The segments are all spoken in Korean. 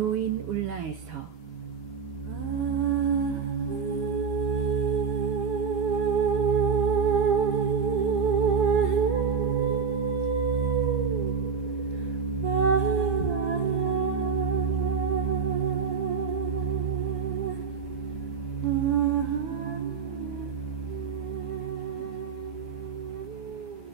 노인 울라에서.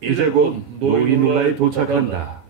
이제 곧 노인울라에 도착한다.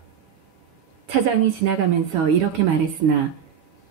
차장이 지나가면서 이렇게 말했으나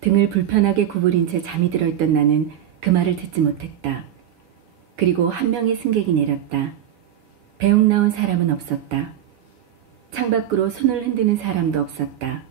등을 불편하게 구부린 채 잠이 들어있던 나는 그 말을 듣지 못했다. 그리고 한 명의 승객이 내렸다. 배웅 나온 사람은 없었다. 창밖으로 손을 흔드는 사람도 없었다.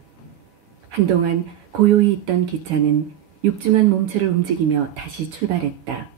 한동안 고요히 있던 기차는 육중한 몸체를 움직이며 다시 출발했다.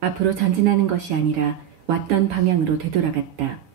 앞으로 전진하는 것이 아니라 왔던 방향으로 되돌아갔다.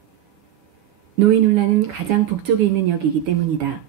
노인울라는 가장 북쪽에 있는 역이기 때문이다.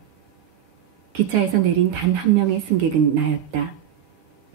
기차에서 내린 단 한 명의 승객은 나였다.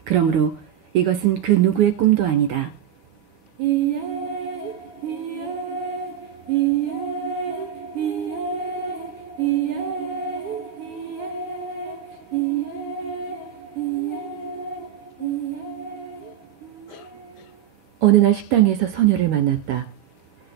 그러므로 이것은 그 누구의 꿈도 아니다. 어느 날 식당에서 소녀를 만났다.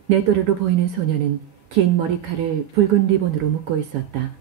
내 또래로 보이는 소녀는 긴 머리칼을 붉은 리본으로 묶고 있었다.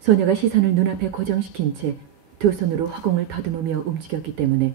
소녀가 시선을 눈앞에 고정시킨 채 두 손으로 허공을 더듬으며 움직였기 때문에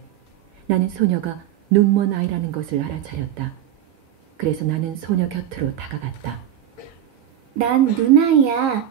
나는 소녀가 눈먼 아이라는 것을 알아차렸다. 그래서 나는 소녀 곁으로 다가갔다. 난 누나야.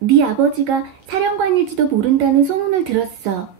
네 아버지가 사령관일지도 모른다는 소문을 들었어.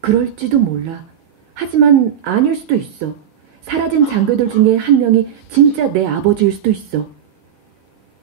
그럴지도 몰라. 하지만 아닐 수도 있어. 사라진 장교들 중에 한 명이 진짜 내 아버지일 수도 있어.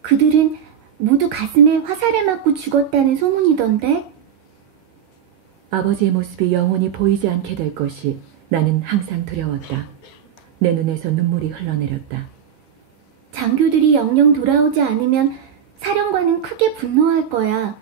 그들은 모두 가슴에 화살을 맞고 죽었다는 소문이던데? 아버지의 모습이 영원히 보이지 않게 될 것이 나는 항상 두려웠다. 내 눈에서 눈물이 흘러내렸다. 장교들이 영영 돌아오지 않으면 사령관은 크게 분노할 거야.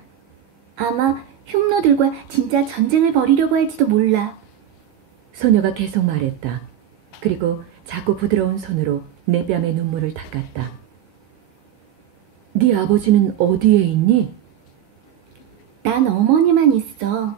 아마 흉노들과 진짜 전쟁을 벌이려고 할지도 몰라. 소녀가 계속 말했다. 그리고 자꾸 부드러운 손으로 내 뺨에 눈물을 닦았다. 네 아버지는 어디에 있니? 난 어머니만 있어.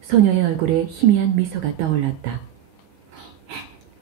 소녀의 얼굴에 희미한 미소가 떠올랐다.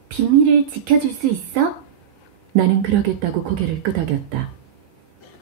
비밀을 지켜줄 수 있어? 나는 그러겠다고 고개를 끄덕였다.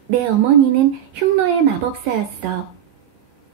내 어머니는 흉노의 마법사였어.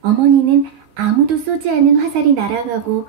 어머니는 아무도 쏘지 않은 화살이 날아가고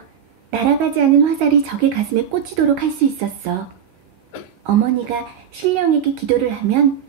날아가지 않은 화살이 적의 가슴에 꽂히도록 할 수 있었어. 어머니가 신령에게 기도를 하면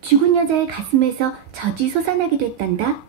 죽은 여자의 가슴에서 젖이 솟아나게 됐단다.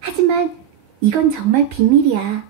하지만 이건 정말 비밀이야.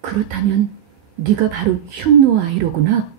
그렇다면 네가 바로 흉노 아이로구나.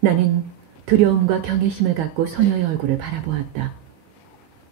나는 두려움과 경외심을 갖고 소녀의 얼굴을 바라보았다.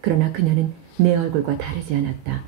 그러나 그녀는 내 얼굴과 다르지 않았다.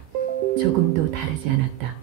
조금도 다르지 않았다.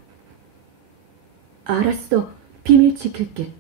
알았어. 비밀 지킬게.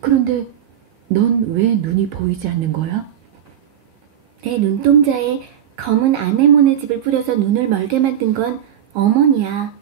그런데 넌 왜 눈이 보이지 않는 거야? 내 눈동자에 검은 아네모네 즙을 뿌려서 눈을 멀게 만든 건 어머니야.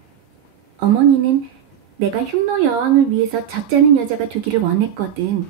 어머니는 내가 흉노 여왕을 위해서 젖자는 여자가 되기를 원했거든.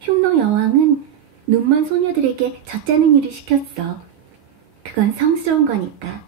흉노 여왕은 눈먼 소녀들에게 젖자는 일을 시켰어. 그건 성스러운 거니까.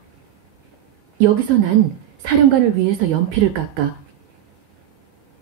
여기서 난 사령관을 위해서 연필을 깎아.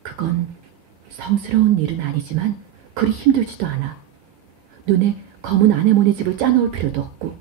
그건 성스러운 일은 아니지만 그리 힘들지도 않아. 눈에 검은 아네모네 즙을 짜놓을 필요도 없고.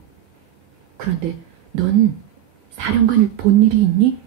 그런데 넌 사령관을 본 일이 있니?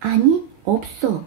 아니, 없어.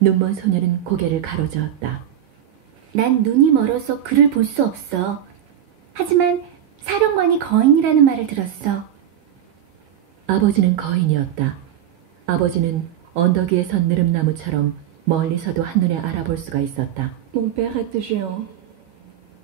눈먼 소녀는 고개를 가로저었다. 난 눈이 멀어서 그를 볼 수 없어. 하지만 사령관이 거인이라는 말을 들었어. 아버지는 거인이었다. 아버지는 언덕 위에 선 느릅나무처럼 멀리서도 한눈에 알아볼 수가 있었다. Mon père était géant.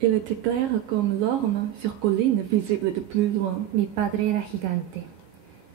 Il était clair comme l'orme sur colline visible de plus loin. Mi padre era gigante.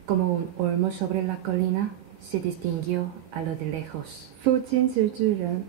Como un olmo sobre la colina, se distinguió a lo de lejos. 父亲是巨人，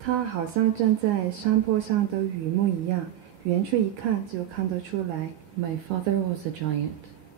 他好像站在山坡上的雨幕一样，远处一看就看得出来。 My father was a giant.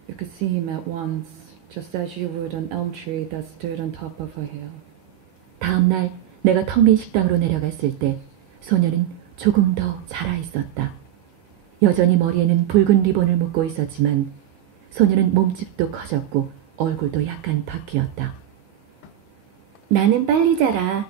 You could see him at once, just as you would an elm tree that stood on top of a hill. 다음 날 내가 텅 빈 식당으로 내려갔을 때 소녀는 조금 더 자라 있었다. 여전히 머리에는 붉은 리본을 묶고 있었지만 소녀는 몸집도 커졌고 얼굴도 약간 바뀌었다. 나는 빨리 자라.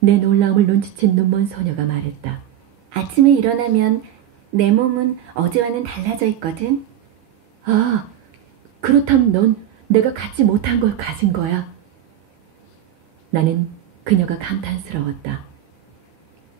내 놀라움을 눈치챈 눈먼 소녀가 말했다. 아침에 일어나면 내 몸은 어제와는 달라져 있거든. 아, 그렇다면 넌 내가 갖지 못한 걸 가진 거야. 나는 그녀가 감탄스러웠다.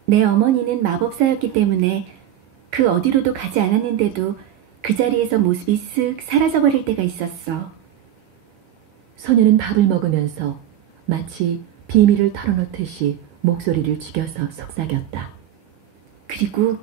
내 어머니는 마법사였기 때문에 그 어디로도 가지 않았는데도 그 자리에서 모습이 쓱 사라져버릴 때가 있었어. 소녀는 밥을 먹으면서 마치 비밀을 털어놓듯이 목소리를 죽여서 속삭였다. 그리고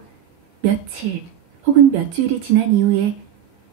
며칠 혹은 몇 주일이 지난 이후에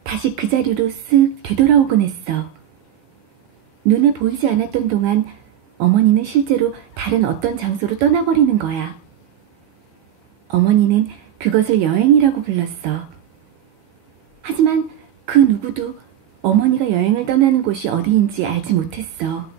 다시 그 자리로 쓱 되돌아오곤 했어. 눈에 보이지 않았던 동안 어머니는 실제로 다른 어떤 장소로 떠나버리는 거야. 어머니는 그것을 여행이라고 불렀어. 하지만 그 누구도 어머니가 여행을 떠나는 곳이 어디인지 알지 못했어.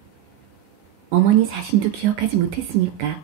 어머니 자신도 기억하지 못했으니까.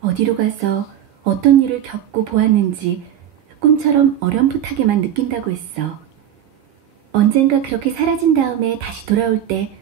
어디로 가서 어떤 일을 겪고 보았는지 꿈처럼 어렴풋하게만 느낀다고 했어. 언젠가 그렇게 사라진 다음에 다시 돌아올 때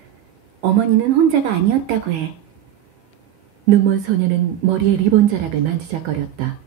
어머니는 혼자가 아니었다고 해. 눈먼 소녀는 머리에 리본 자락을 만지작거렸다.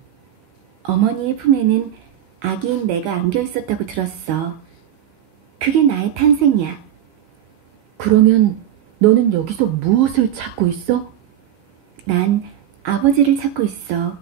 어머니의 품에는 아기인 내가 안겨 있었다고 들었어. 그게 나의 탄생이야. 그러면 너는 여기서 무엇을 찾고 있어? 난 아버지를 찾고 있어.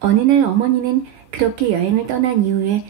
어느 날 어머니는 그렇게 여행을 떠난 이후에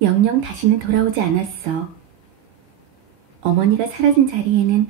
영영 다시는 돌아오지 않았어. 어머니가 사라진 자리에는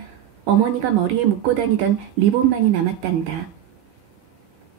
어머니가 머리에 묶고 다니던 리본만이 남았단다.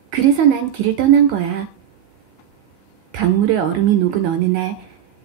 그래서 난 길을 떠난 거야. 강물의 얼음이 녹은 어느 날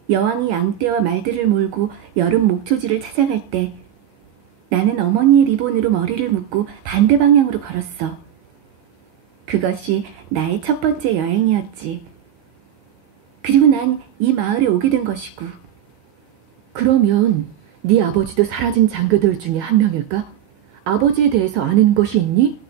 여왕이 양떼와 말들을 몰고 여름 목초지를 찾아갈 때 나는 어머니의 리본으로 머리를 묶고 반대 방향으로 걸었어. 그것이 나의 첫 번째 여행이었지. 그리고 난 이 마을에 오게 된 것이고. 그러면 네 아버지도 사라진 장교들 중에 한 명일까? 아버지에 대해서 아는 것이 있니?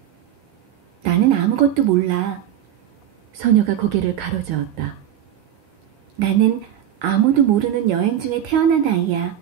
나는 아무것도 몰라. 소녀가 고개를 가로저었다. 나는 아무도 모르는 여행 중에 태어난 아이야.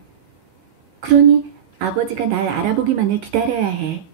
그러니 아버지가 날 알아보기만을 기다려야 해.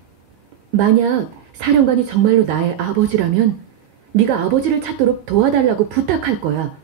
만약 사령관이 정말로 나의 아버지라면 네가 아버지를 찾도록 도와달라고 부탁할 거야.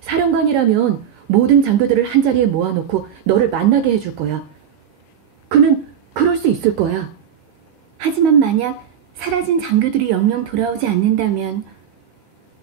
사령관이라면 모든 장교들을 한자리에 모아놓고 너를 만나게 해줄 거야. 그는 그럴 수 있을 거야. 하지만 만약 사라진 장교들이 영영 돌아오지 않는다면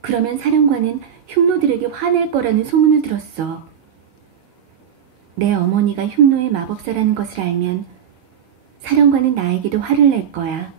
그러면 사령관은 흉노들에게 화낼 거라는 소문을 들었어. 내 어머니가 흉노의 마법사라는 것을 알면 사령관은 나에게도 화를 낼 거야.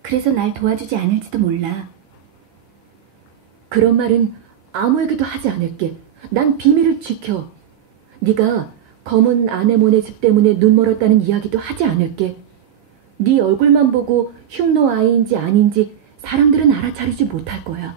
그래서 날 도와주지 않을지도 몰라. 그런 말은 아무에게도 하지 않을게. 난 비밀을 지켜. 네가 검은 아네몬의 집 때문에 눈 멀었다는 이야기도 하지 않을게. 네 얼굴만 보고 흉노 아이인지 아닌지 사람들은 알아차리지 못할 거야.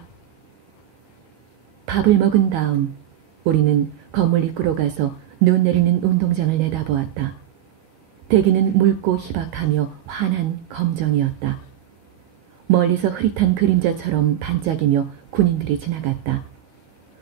밥을 먹은 다음 우리는 건물 입구로 가서 눈 내리는 운동장을 내다보았다. 대기는 묽고 희박하며 환한 검정이었다. 멀리서 흐릿한 그림자처럼 반짝이며 군인들이 지나갔다.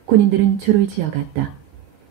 군인들은 줄을 지어갔다.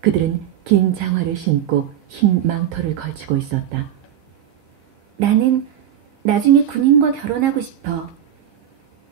그들은 긴 장화를 신고 흰 망토를 걸치고 있었다. 나는 나중에 군인과 결혼하고 싶어.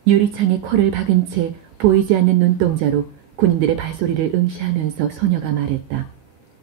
유리창에 코를 박은 채 보이지 않는 눈동자로 군인들의 발소리를 응시하면서 소녀가 말했다.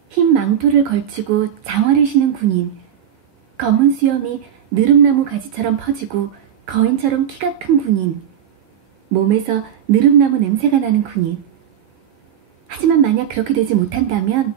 흰 망토를 걸치고 장화를 신은 군인. 검은 수염이 느릅나무 가지처럼 퍼지고 거인처럼 키가 큰 군인. 몸에서 느릅나무 냄새가 나는 군인. 하지만 만약 그렇게 되지 못한다면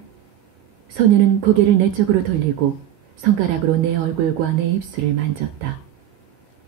소녀는 고개를 내 쪽으로 돌리고 손가락으로 내 얼굴과 내 입술을 만졌다.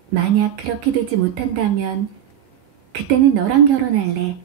만약 그렇게 되지 못한다면 그때는 너랑 결혼할래.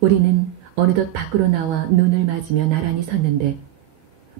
우리는 어느덧 밖으로 나와 눈을 맞으며 나란히 섰는데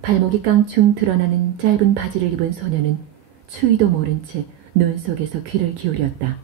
발목이 깡충 드러나는 짧은 바지를 입은 소녀는 추위도 모른 채 눈 속에서 귀를 기울였다.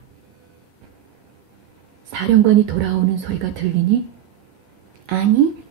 사령관이 돌아오는 소리가 들리니? 아니,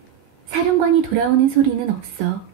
사령관이 돌아오는 소리는 없어.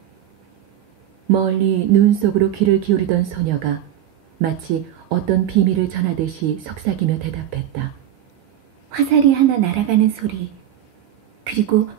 멀리 눈 속으로 귀를 기울이던 소녀가 마치 어떤 비밀을 전하듯이 속삭이며 대답했다. 화살이 하나 날아가는 소리. 그리고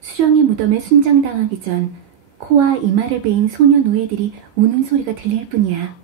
수령의 무덤에 순장당하기 전 코와 이마를 베인 소녀 노예들이 우는 소리가 들릴 뿐이야.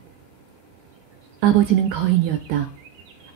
아버지는 거인이었다.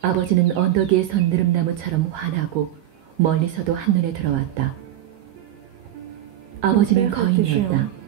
아버지는 언덕 위에 선 느릅나무처럼 환하고 멀리서도 한눈에 들어왔다. 아버지는 거인이었다.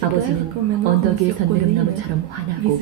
아버지는 언덕의 선배름나무처럼 환하고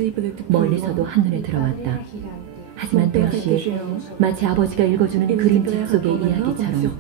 멀리서도 한눈에 들어왔다. 하지만 동시에 마치 아버지가 읽어주는 그림책 속의 이야기처럼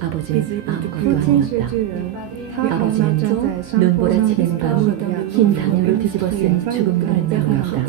아버지는 아무것도 아니었다. 아버지는 눈보라 치는 밤흰 단열을 뒤집어 쓴 죽음 그는 나무였다.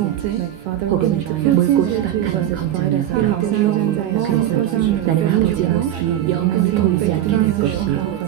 혹은 물고 희박한 검정이었다. 그래서 나는 아버지의 모습이 영원히 보이지 않게 될 것이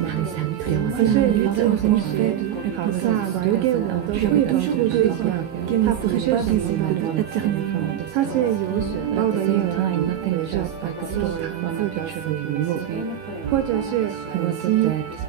항상 두려웠다. 与此同时，好像留给我的会不是不一样，它不是什么的，它是由雪豹的猎人围着白色糖渍的死鱼木，或者是很稀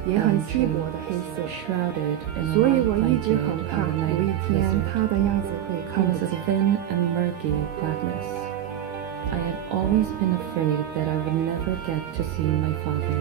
也很稀薄的黑色。 shrouded in 所以 white 我一直 blanket 很怕 on the 有一 night 天 blizzard. 他的样子会 It 看不 was a 见。 thin and murky blackness. I had always been afraid that I would never get to see my father.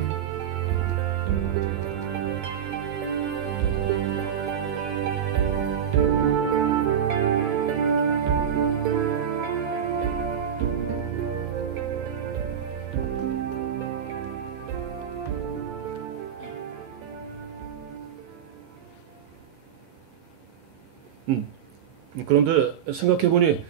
그런데 생각해보니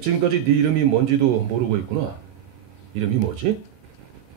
지금까지 네 이름이 뭔지도 모르고 있구나. 이름이 뭐지?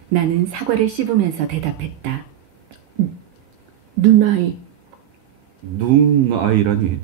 나는 사과를 씹으면서 대답했다. 누나이 눈 아이라니.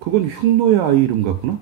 그건 흉노의 아이 이름 같구나.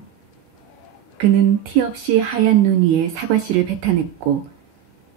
그는 티 없이 하얀 눈 위에 사과씨를 뱉어냈고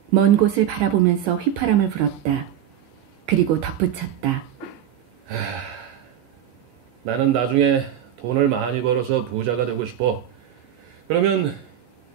먼 곳을 바라보면서 휘파람을 불었다. 그리고 덧붙였다. 나는 나중에 돈을 많이 벌어서 부자가 되고 싶어. 그러면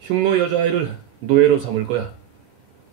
흉노 여자아이를 노예로 삼을 거야.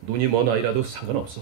눈이 먼 아이라도 상관없어.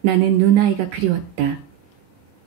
나는 눈아이가 그리웠다.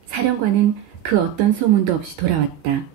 사령관은 그 어떤 소문도 없이 돌아왔다.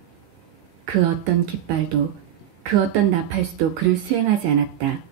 그 어떤 깃발도, 그 어떤 나팔수도 그를 수행하지 않았다.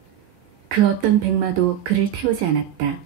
그 어떤 백마도 그를 태우지 않았다.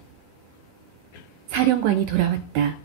사령관이 돌아왔다.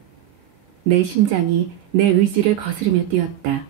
내 심장이 내 의지를 거스르며 뛰었다.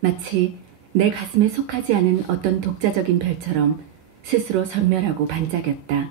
마치 내 가슴에 속하지 않은 어떤 독자적인 별처럼 스스로 전멸하고 반짝였다.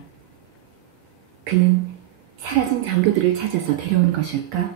그는 사라진 장교들을 찾아서 데려온 것일까?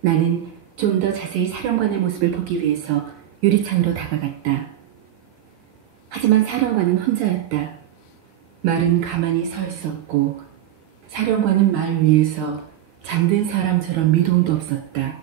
나는 좀 더 자세히 사령관의 모습을 보기 위해서 유리창으로 다가갔다. 하지만 사령관은 혼자였다. 말은 가만히 서 있었고 사령관은 말 위에서 잠든 사람처럼 미동도 없었다.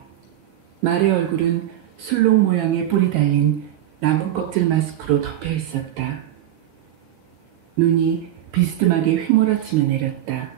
말의 얼굴은 술록 모양의 뿔이 달린 나무 껍질 마스크로 덮여 있었다. 눈이 비스듬하게 휘몰아치며 내렸다.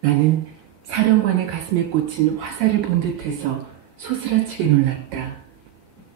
나는 사령관의 가슴에 꽂힌 화살을 본 듯해서 소스라치게 놀랐다.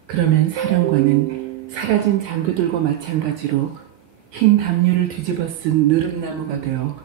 그러면 사령관은 사라진 장교들과 마찬가지로 흰 담요를 뒤집어 쓴 느릅나무가 되어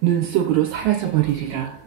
눈 속으로 사라져 버리리라.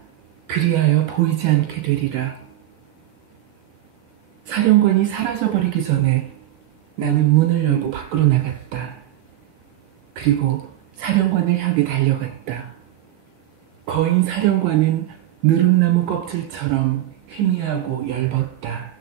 그리하여 보이지 않게 되리라. 사령관이 사라져 버리기 전에 나는 문을 열고 밖으로 나갔다. 그리고 사령관을 향해 달려갔다. 거인 사령관은 느릅나무 껍질처럼 희미하고 엷었다.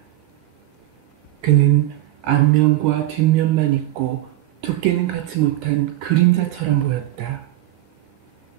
그는 앞면과 뒷면만 있고 두께는 갖지 못한 그림자처럼 보였다.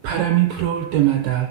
바람이 불어올 때마다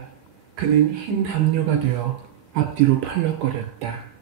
그는 흰 담요가 되어 앞뒤로 펄럭거렸다.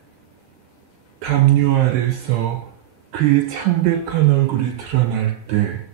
담요 아래서 그의 창백한 얼굴이 드러날 때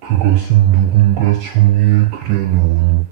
그것은 누군가 종이에 그려놓은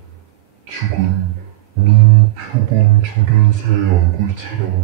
죽은 눈 표범 조련사의 얼굴처럼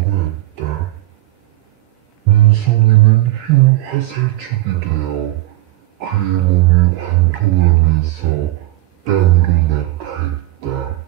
보였다. 눈송이는 흰 화살촉이 되어 그의 몸을 관통하면서 땅으로 낙하했다.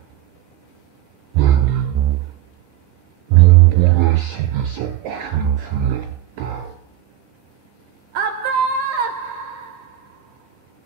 속에서 그를 불렀다.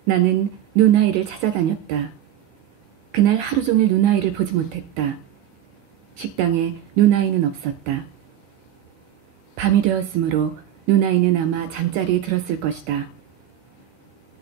나는 누나이를 찾아다녔다. 그날 하루 종일 누나이를 보지 못했다. 식당에 누나이는 없었다. 밤이 되었으므로 누나이는 아마 잠자리에 들었을 것이다.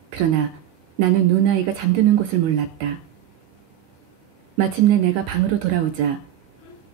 그러나 나는 누나이가 잠드는 곳을 몰랐다. 마침내 내가 방으로 돌아오자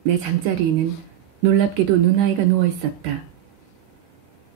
내 잠자리에는 놀랍게도 눈아이가 누워 있었다.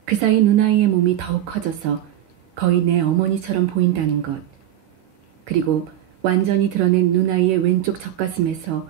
그 사이 눈아이의 몸이 더욱 커져서 거의 내 어머니처럼 보인다는 것. 그리고 완전히 드러낸 눈아이의 왼쪽 젖가슴에서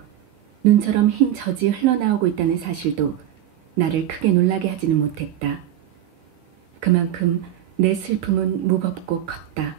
눈처럼 흰 젖이 흘러나오고 있다는 사실도 나를 크게 놀라게 하지는 못했다. 그만큼 내 슬픔은 무겁고 컸다.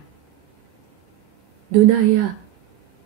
누나야,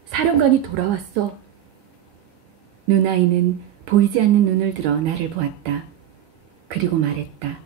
사령관이 돌아왔어. 눈아이는 보이지 않는 눈을 들어 나를 보았다. 그리고 말했다.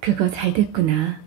그거 잘 됐구나.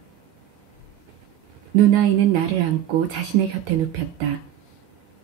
눈아이는 나를 안고 자신의 곁에 눕혔다.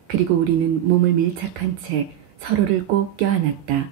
그리고 우리는 몸을 밀착한 채 서로를 꼭 껴안았다.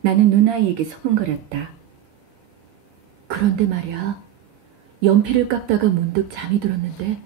나는 눈아이에게 소근거렸다. 그런데 말이야, 연필을 깎다가 문득 잠이 들었는데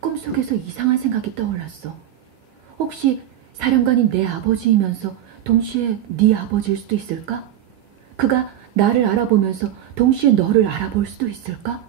꿈속에서 이상한 생각이 떠올랐어. 혹시 사령관이 내 아버지이면서 동시에 네 아버지일 수도 있을까? 그가 나를 알아보면서 동시에 너를 알아볼 수도 있을까?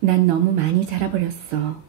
난 너무 많이 자라버렸어.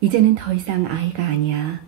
이제는 더 이상 아이가 아니야.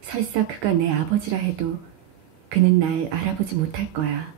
설사 그가 내 아버지라 해도 그는 날 알아보지 못할 거야.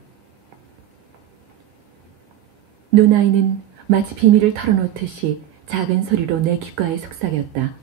눈아이는 마치 비밀을 털어놓듯이 작은 소리로 내 귓가에 속삭였다.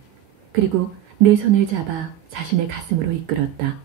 그리고 내 손을 잡아 자신의 가슴으로 이끌었다.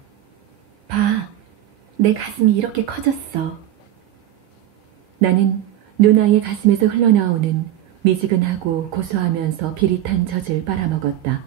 봐, 내 가슴이 이렇게 커졌어. 나는 누나의 가슴에서 흘러나오는 미지근하고 고소하면서 비릿한 젖을 빨아먹었다.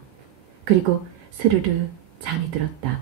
그리고 스르르 잠이 들었다.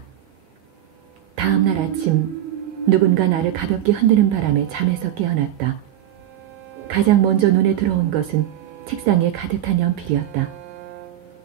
다음 날 아침 누군가 나를 가볍게 흔드는 바람에 잠에서 깨어났다. 가장 먼저 눈에 들어온 것은 책상에 가득 탄 연필이었다.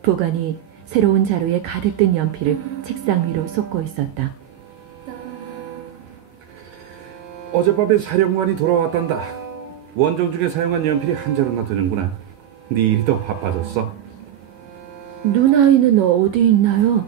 보관이 새로운 자루에 가득 든 연필을 책상 위로 쏟고 있었다. 어젯밤에 사령관이 돌아왔단다. 원정 중에 사용한 연필이 한 자루나 되는구나. 네 일이 더 바빠졌어. 누나이는 어디 있나요?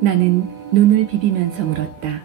나는 눈을 비비면서 물었다.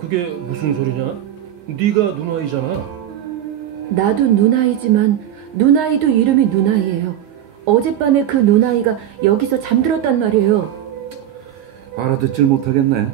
그게 무슨 소리냐? 네가 누나이잖아. 나도 누나이지만 누나이도 이름이 누나이예요. 어젯밤에 그 누나이가 여기서 잠들었단 말이에요. 알아듣질 못하겠네.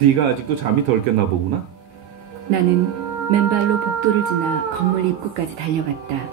네가 아직도 잠이 덜 깼나 보구나. 나는 맨발로 복도를 지나 건물 입구까지 달려갔다.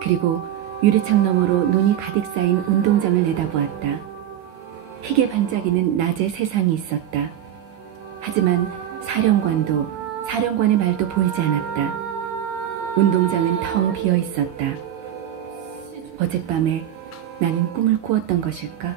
그리고 유리창 너머로 눈이 가득 쌓인 운동장을 내다보았다. 희게 반짝이는 낮의 세상이 있었다. 하지만 사령관도 사령관의 말도 보이지 않았다. 운동장은 텅 비어 있었다. 어젯밤에 나는 꿈을 꾸었던 것일까?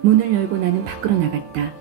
문을 열고 나는 밖으로 나갔다.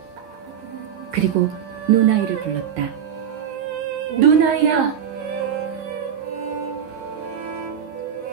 그리고 누나이를 불렀다. 누나이야!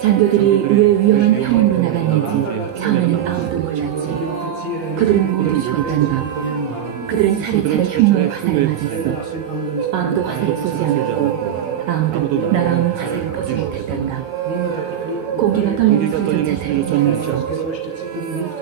장교들이 왜 위험한 탐험으로 나갔는지 처음에는 아무도 몰랐지. 그들은 모두 죽었단다. 그들은 차례차례 흉노의 화살에 맞았어. 아무도 화살을 쏘지 않았고 아무도 날아오는 화살을 보지 못했단다. 고기가 떨리는 소리조차 들리지 않았어.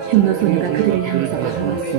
흉노 소녀가 그들을 향해서 다가왔어.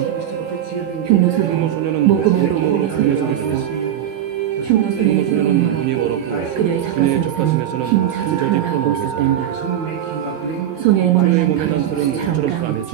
흉노 소녀는 목구멍으로 몸을 소리쳤어. 흉노 소녀의 소녀는 눈이 멀었고 그녀의 젖이 흘러나오고 흘러나오고 있었단다. 소녀의 몸은 몸에 난 털은 처럼 털처럼 까맸지.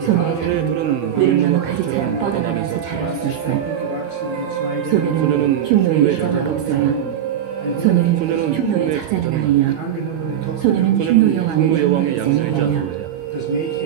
소녀의 털은 느릅나무 가지처럼 가지처럼 뻗어나면서 자랐었어. 소녀는 흉노의 여자가 없어요. 소녀는 흉노의 작자는 아니야. 소녀는 소녀는 여왕의 아니야. 자녀야.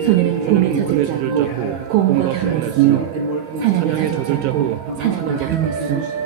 소녀는 소녀는 젖을 공과 결혼했으며 사냥의 사냥의 젖을 젖을 짜고 짜고 사냥을 결혼했어.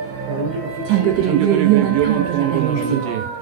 장교들이 왜 위험한 나갔는지 나갔는지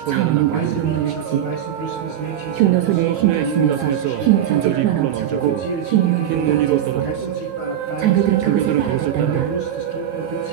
처음에는 몰랐지. 흉노 소녀의 흰 소녀의 흰 가슴에서 가슴에서 흰 떨어졌어. 떨어졌어. 장교들은 그것을 따라갔단다.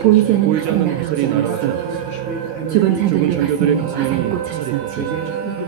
보이지 않는 날아왔어. 날아왔어. 죽은 장교들의 가슴에 화살이 꽂혔었지.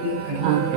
아,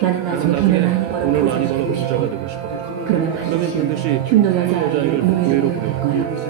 나는 나중에 나중에 돈을 많이 벌어 돈을 많이 벌어 부자가 되고 싶어. 그러면 그러면 반드시 반드시 흉노 여자아이를 노예로 보낼 보낼 거야.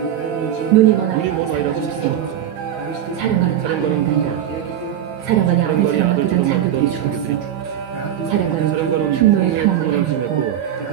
눈이 먼 눈이 아이라서 찾았어. 찾았어. 사령관은 사령관은 아들처럼 아들처럼 아끼던 아끼던 장교들이 장교들이 죽었어. 사령관은 사령관은 흉노의 해냈고 해냈고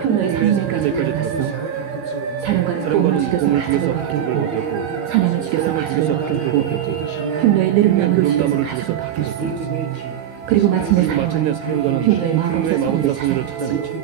흉노의 산내까지 들어갔어. 들어갔어. 사령관은 사령관은 공을 죽여서 공을 가족을 죽여서 가족을 먹였고 먹였고 사냥을 죽여서 가족을 죽여서 가족을 먹였고 먹였고 흉노의 느릅나무를 죽여서 가족을 먹였어. 그리고 마침내 마침내 흉노의 흉노의 마법사 소녀를 찾아냈지.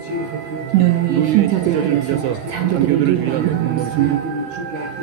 눈 위에 흰자들 그려서 그려서 장교들을 위한 위한 눈물을 눈물을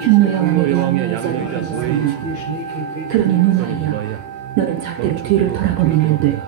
흉노의 흉노의 왕의 왕의 양의자 양의자 노예이지. 그러니 누나야, 너는 절대로 넌 뒤를 돌아보면 안 돼.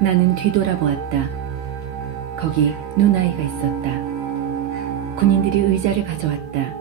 나는 뒤돌아보았다. 거기 누나이가 있었다. 군인들이 의자를 가져왔다.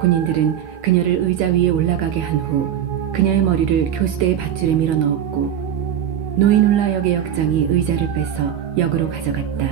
군인들은 그녀를 의자 위에 올라가게 한 후 그녀의 머리를 교수대의 밧줄에 밀어 넣었고 노인울라 역의 역장이 의자를 빼서 역으로 가져갔다.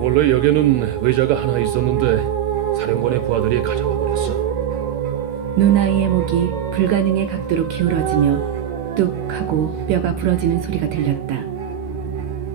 원래 역에는 의자가 하나 있었는데 사령관의 부하들이 가져가 버렸어. 누나이의 목이 불가능의 각도로 기울어지며 뚝 하고 뼈가 부러지는 소리가 들렸다.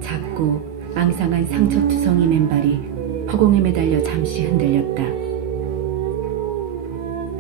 작고 앙상한 상처투성이 맨발이 허공에 매달려 잠시 흔들렸다.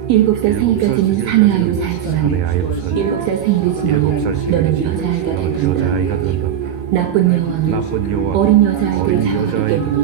일곱 살 생일까지는 사내 아이로 사내 살지만. 일곱 살 생일이 지나면 살 너는 생일이 여자아이가 된다. 나쁜 여왕은 나쁜 여왕 어린 여자아이들을.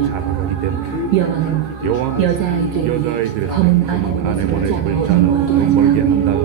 자라기 때문에 여왕은 여왕 여자아이들에게 검은 검은 아내몬의 아내몬의 집을 집을 짜는 짜는 돈 벌게 한 다음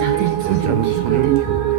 저자는 저자는 소녀를 키우고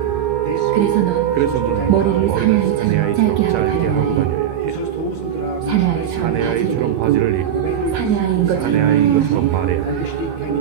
그래서 넌 그래서 머리를 사내아이처럼 짧게 하고 다녀야 해 사내아이처럼 바지를 입고 사내아이인 것처럼 사내아이인 것처럼 말해야 해.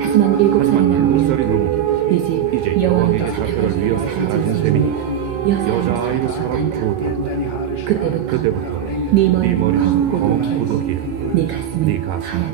하지만 일곱 살이 넘으면 이제 여왕에게 잡혀갈 위험이 사라진 셈이니 여자아이로 살아도 좋다. 그때부터 그때부터 네네 머리는 머리는 검고 네 고독이 네 가슴은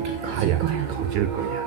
네 하얗게 커질 거야.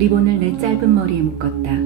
리본을 내 짧은 머리에 묶었다.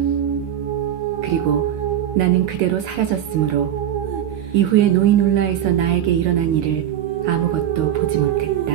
그리고 나는 그대로 사라졌으므로 이후에 노인울라에서 나에게 일어난 일을 아무것도 보지 못했다.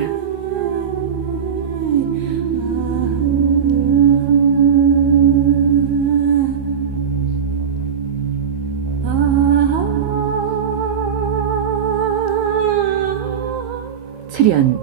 출연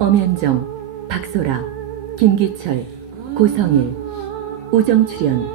엄현정, 박소라, 김기철, 고성일, 우정 출연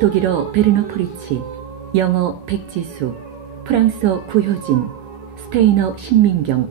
독일어 베르너 프리치, 영어 백지수, 프랑스어 구효진, 스페인어 신민경,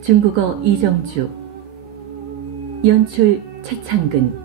중국어 이정주, 연출 최창근.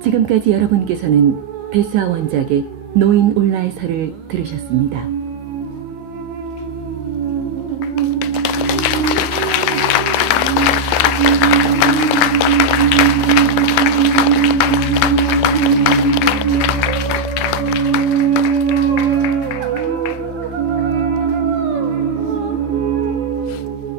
지금까지 여러분께서는 배수아 원작의 노인 울라에서를 들으셨습니다.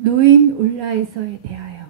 노인 울라에서에 대하여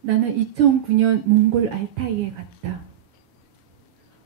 나는 2009년 몽골 알타이에 갔다.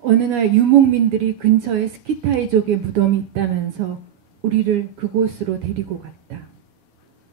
어느 날 유목민들이 근처에 스키타이족의 무덤이 있다면서 우리를 그곳으로 데리고 갔다.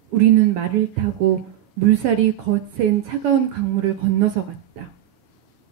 우리는 말을 타고 물살이 거센 차가운 강물을 건너서 갔다.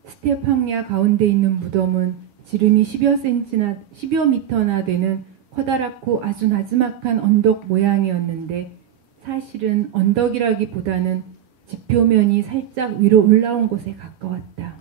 스테팡야 가운데 있는 무덤은 지름이 10여 센치나 10여 미터나 되는 커다랗고 아주 나지막한 언덕 모양이었는데 사실은 언덕이라기보다는 지표면이 살짝 위로 올라온 곳에 가까웠다.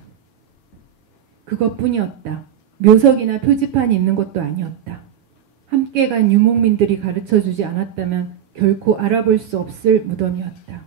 그것뿐이었다. 묘석이나 표지판이 있는 것도 아니었다. 함께 간 유목민들이 가르쳐 주지 않았다면 결코 알아볼 수 없을 무덤이었다.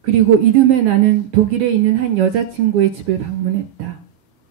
그리고 이듬해 나는 독일에 있는 한 여자친구의 집을 방문했다.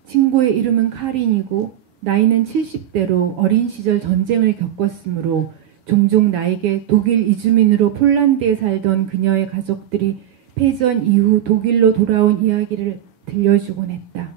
친구의 이름은 카린이고 나이는 70대로 어린 시절 전쟁을 겪었으므로 종종 나에게 독일 이주민으로 폴란드에 살던 그녀의 가족들이 패전 이후 독일로 돌아온 이야기를 들려주곤 했다.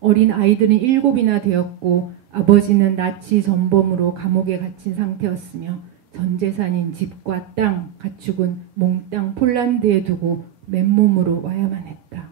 어린 아이들은 일곱이나 되었고 아버지는 나치 전범으로 감옥에 갇힌 상태였으며 전 재산인 집과 땅, 가축은 몽땅 폴란드에 두고 맨몸으로 와야만 했다.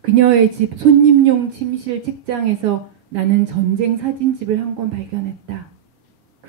그녀의 집 손님용 침실 책장에서 나는 전쟁 사진집을 한 권 발견했다.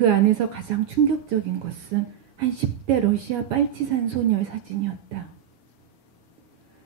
그 안에서 가장 충격적인 것은 한 10대 러시아 빨치산 소녀의 사진이었다.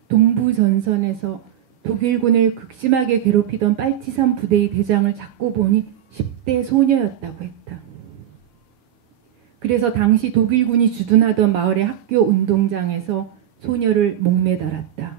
동부 전선에서 독일군을 극심하게 괴롭히던 빨치산 부대의 대장을 잡고 보니 10대 소녀였다고 했다. 그래서 당시 독일군이 주둔하던 마을의 학교 운동장에서 소녀를 목매달았다.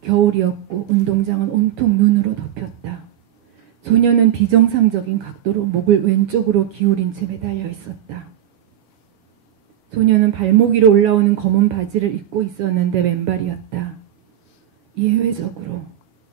겨울이었고 운동장은 온통 눈으로 덮였다. 소녀는 비정상적인 각도로 목을 왼쪽으로 기울인 채 매달려 있었다. 소녀는 발목 위로 올라오는 검은 바지를 입고 있었는데 맨발이었다. 예외적으로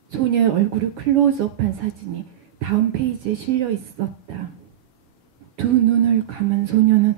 소녀의 얼굴을 클로즈업한 사진이 다음 페이지에 실려 있었다. 두 눈을 감은 소녀는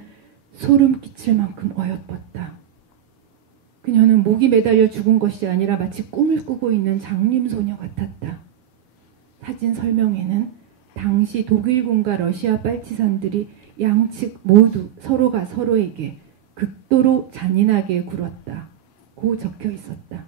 소름 끼칠 만큼 어여뻤다. 그녀는 목이 매달려 죽은 것이 아니라 마치 꿈을 꾸고 있는 장림 소녀 같았다. 사진 설명에는 당시 독일군과 러시아 빨치산들이 양측 모두 서로가 서로에게 극도로 잔인하게 굴었다. 고 적혀 있었다.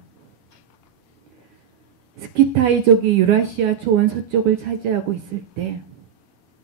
스키타이족이 유라시아 초원 서쪽을 차지하고 있을 때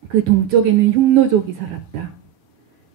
그 동쪽에는 흉노족이 살았다.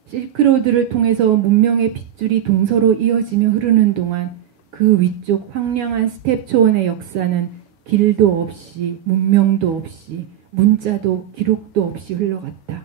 실크로드를 통해서 문명의 핏줄이 동서로 이어지며 흐르는 동안 그 위쪽 황량한 스텝 초원의 역사는 길도 없이 문명도 없이 문자도 기록도 없이 흘러갔다.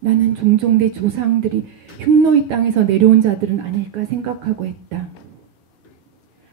나는 종종 내 조상들이 흉노의 땅에서 내려온 자들은 아닐까 생각하곤 했다.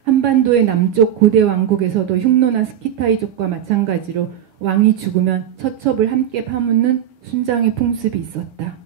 한반도의 남쪽 고대 왕국에서도 흉노나 스키타이족과 마찬가지로 왕이 죽으면 처첩을 함께 파묻는 순장의 풍습이 있었다.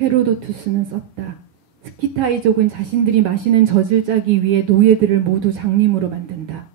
헤로도투스는 썼다. 스키타이족은 자신들이 마시는 젖을 짜기 위해 노예들을 모두 장님으로 만든다.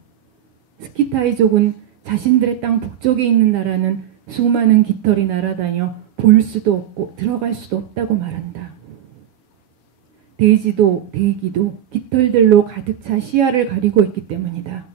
스키타이족은 자신들의 땅 북쪽에 있는 나라는 수많은 깃털이 날아다녀 볼 수도 없고 들어갈 수도 없다고 말한다. 대지도 대기도 깃털들로 가득 차 시야를 가리고 있기 때문이다.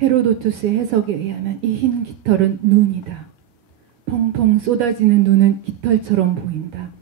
헤로도투스의 해석에 의하면 이 흰 깃털은 눈이다. 펑펑 쏟아지는 눈은 깃털처럼 보인다.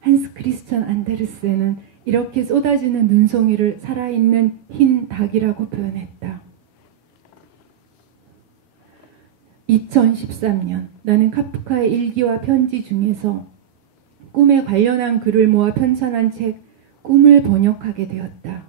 한스 크리스천 안데르센은 이렇게 쏟아지는 눈송이를 살아있는 흰 닭이라고 표현했다. 2013년 나는 카프카의 일기와 편지 중에서 꿈에 관련한 글을 모아 편찬한 책 꿈을 번역하게 되었다.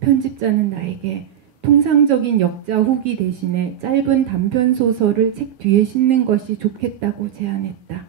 편집자는 나에게 통상적인 역자 후기 대신에 짧은 단편 소설을 책 뒤에 싣는 것이 좋겠다고 제안했다.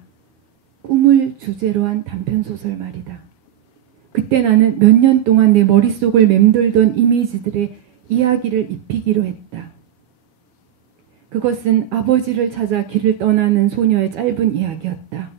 꿈을 주제로 한 단편 소설 말이다. 그때 나는 몇 년 동안 내 머릿속을 맴돌던 이미지들의 이야기를 입히기로 했다. 그것은 아버지를 찾아 길을 떠나는 소녀의 짧은 이야기였다.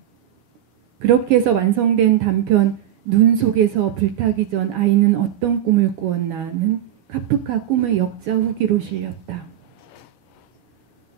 그렇게 해서 완성된 단편 눈 속에서 불타기 전 아이는 어떤 꿈을 꾸었나는 카프카 꿈의 역자 후기로 실렸다.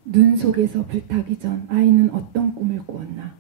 눈 속에서 불타기 전 아이는 어떤 꿈을 꾸었나?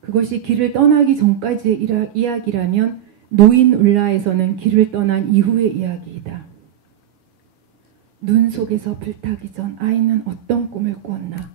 그것이 길을 떠나기 전까지의 이야기라면 노인 울라에서는 길을 떠난 이후의 이야기이다. 눈 속에서 불타기 전 아이는 어떤 꿈을 꾸었나?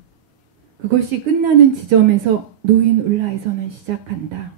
그것이 끝나는 지점에서 노인 울라에서는 시작한다.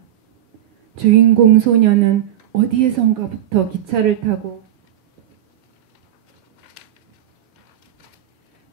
주인공 소녀는 어디에선가부터 기차를 타고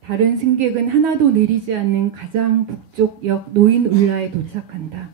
다른 승객은 하나도 내리지 않는 가장 북쪽 역 노인 울라에 도착한다.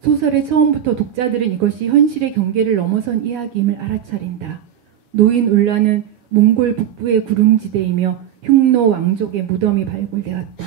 소설의 처음부터 독자들은 이것이 현실의 경계를 넘어선 이야기임을 알아차린다. 노인 울라는 몽골 북부의 구릉지대이며 흉노 왕족의 무덤이 발굴되었다.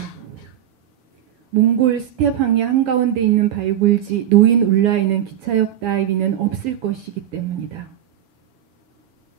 몽골 스텝 황야 한가운데 있는 발굴지 노인 울라에는 기차역 따위는 없을 것이기 때문이다.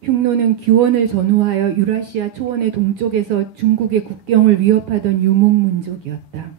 흉노는 기원을 전후하여 유라시아 초원의 동쪽에서 중국의 국경을 위협하던 유목민족이었다.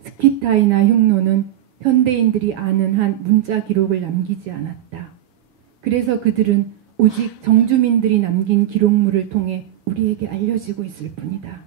스키타이나 흉노는 현대인들이 아는 한 문자 기록을 남기지 않았다. 그래서 그들은 오직 정주민들이 남긴 기록물을 통해 우리에게 알려지고 있을 뿐이다.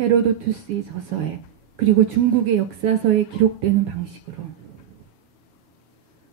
헤로도투스의 저서에 그리고 중국의 역사서에 기록되는 방식으로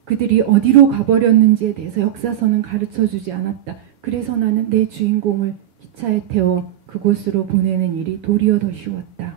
그들이 어디로 가버렸는지에 대해서 역사서는 가르쳐 주지 않았다. 그래서 나는 내 주인공을 기차에 태워 그곳으로 보내는 일이 도리어 더 쉬웠다.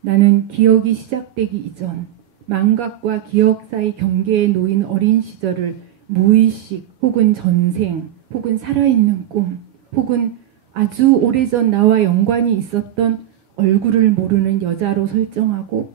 나는 기억이 시작되기 이전 망각과 기억 사이 경계에 놓인 어린 시절을 무의식 혹은 전생 혹은 살아있는 꿈 혹은 아주 오래전 나와 연관이 있었던 얼굴을 모르는 여자로 설정하고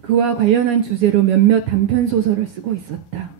그와 관련한 주제로 몇몇 단편 소설을 쓰고 있었다.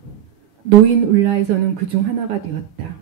노인 울라에서는 그 중 하나가 되었다.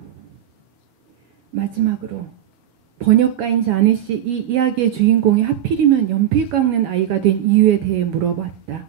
마지막으로 번역가인 자넷이 이 이야기의 주인공이 하필이면 연필 깎는 아이가 된 이유에 대해 물어봤다.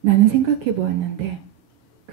나는 생각해 보았는데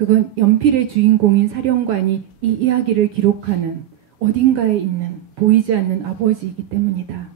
그건 연필의 주인공인 사령관이 이 이야기를 기록하는 어딘가에 있는 보이지 않는 아버지이기 때문이다.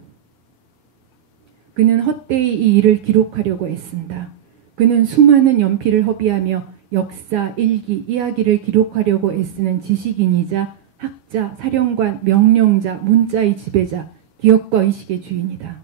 그는 헛되이 이 일을 기록하려고 애쓴다. 그는 수많은 연필을 허비하며 역사, 일기, 이야기를 기록하려고 애쓰는 지식인이자 학자, 사령관, 명령자, 문자의 지배자, 기억과 의식의 주인이다.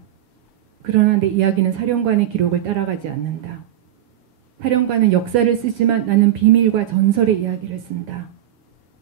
그러나 내 이야기는 사령관의 기록을 따라가지 않는다. 사령관은 역사를 쓰지만 나는 비밀과 전설의 이야기를 쓴다.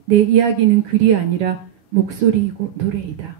내 이야기는 글이 아니라 목소리이고 노래이다.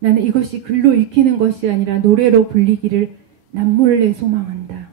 나는 이것이 글로 읽히는 것이 아니라 노래로 불리기를 남몰래 소망한다.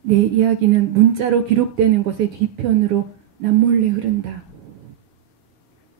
내 이야기는 문자로 기록되는 것의 뒤편으로 남몰래 흐른다.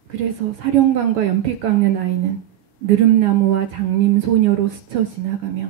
그래서 사령관과 연필 깎는 아이는 느릅나무와 장님 소녀로 스쳐 지나가며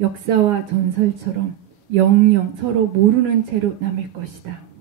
역사와 전설처럼 영영 서로 모르는 채로 남을 것이다.